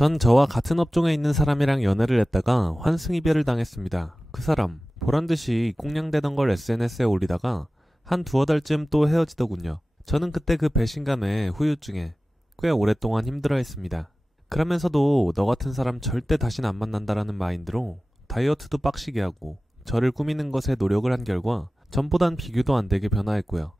전 저와 같은 업종에 있는 사람이랑 연애를 했다가 환승이별을 당했습니다. 그 사람 보란듯이 꽁냥대던 걸 SNS에 올리다가 한 두어 달쯤 또 헤어지더군요. 저는 그때 그 배신감에 후유증에 꽤 오랫동안 힘들어했습니다. 그러면서도 너 같은 사람 절대 다신 안 만난다라는 마인드로 다이어트도 빡시게 하고 저를 꾸미는 것에 노력을 한 결과 전보단 비교도 안 되게 변화했고요.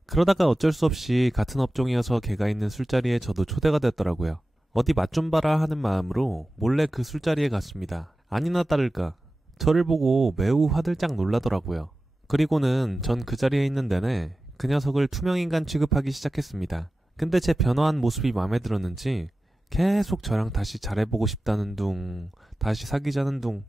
그러다가 어쩔 수 없이 같은 업종이어서 걔가 있는 술자리에 저도 초대가 됐더라고요. 어디 맛 좀 봐라 하는 마음으로 몰래 그 술자리에 갔습니다. 아니나 다를까 저를 보고 매우 화들짝 놀라더라고요. 그리고는 전 그 자리에 있는 내내 그 녀석을 투명인간 취급하기 시작했습니다. 근데 제 변화한 모습이 마음에 들었는지 계속 저랑 다시 잘해보고 싶다는 둥, 다시 사귀자는 둥,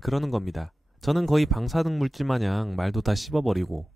그러는 겁니다. 저는 거의 방사능 물질 마냥 말도 다 씹어버리고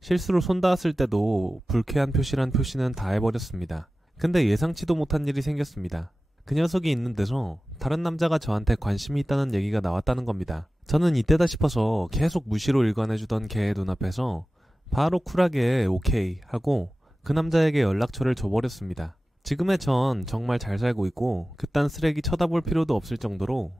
실수로 손 닿았을 때도 불쾌한 표시란 표시는 다 해버렸습니다. 근데 예상치도 못한 일이 생겼습니다. 그 녀석이 있는 데서 다른 남자가 저한테 관심이 있다는 얘기가 나왔다는 겁니다. 저는 이때다 싶어서 계속 무시로 일관해주던 걔의 눈앞에서 바로 쿨하게 오케이 하고 그 남자에게 연락처를 줘버렸습니다. 지금의 전 정말 잘 살고 있고 그딴 쓰레기 쳐다볼 필요도 없을 정도로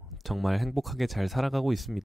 정말 행복하게 잘 살아가고 있습니다.